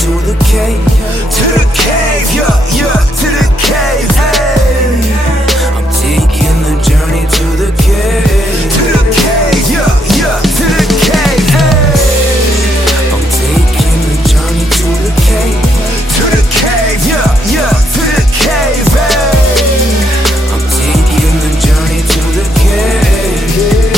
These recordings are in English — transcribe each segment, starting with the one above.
to the cave. To the cave, yeah,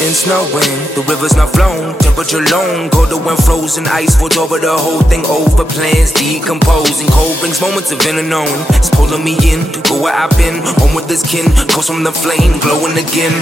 and snowing, the river's not flown, temperature low, colder when frozen, ice falls over the whole thing, over plans decomposing. Cold brings moments of inner knowing. It's pulling me in go where I've been, home with this kin, comes from the flame, glowing again.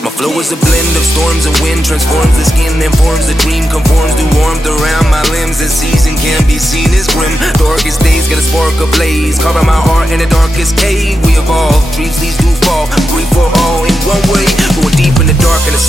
My flow is a blend of storms and wind, transforms the skin, informs the dream, conforms to warmth around my limbs. The season can be seen as grim. Darkest days get a spark blaze carving my heart in the darkest cave. We evolve, dreams these do fall, grief for all in one way. Going deep in the dark and to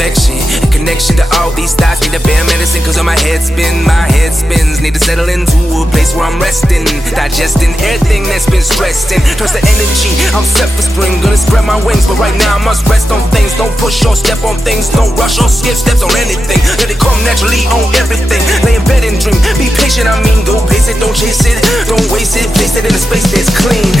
and connection to all these thoughts. Need a bear medicine, cause on my head spin, my head spins. Need to settle into a place where I'm resting, digesting everything that's been stressed. And trust the energy, I'm set for spring, gonna spread my wings. But right now I must rest on things. Don't push or step on things, don't rush or skip steps on anything. Let it come naturally on everything. Lay in bed and dream, be patient, I mean, go pace it, don't chase it, don't waste it, place it in a space that's clean.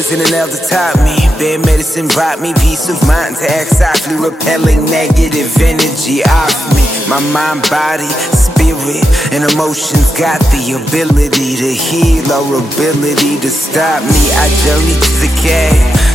Bird twins and an elder taught me. Bad medicine brought me peace of mind to act softly, repelling negative energy off me. My mind, body, spirit, and emotions got the ability to heal or ability to stop me. I journey to the cave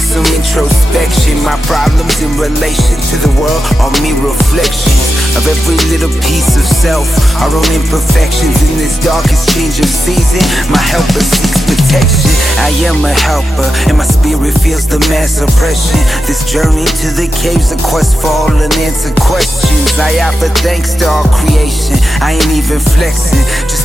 some introspection. My problems in relation to the world are me reflections of every little piece of self. Our own imperfections in this darkest change of season. My helper seeks protection. I am a helper, and my spirit feels the mass oppression. This journey to the caves, a quest for all unanswered questions. I offer thanks to all creation. I ain't even flexing, just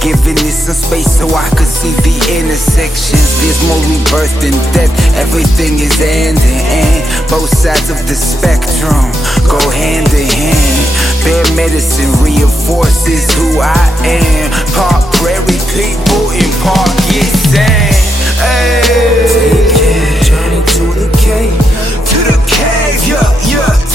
giving it some space so I could see the intersections. There's more rebirth than death. Everything is hand in. Both sides of the spectrum go hand in hand. Bad medicine reinforces who I am. Part prairie people in part yes and.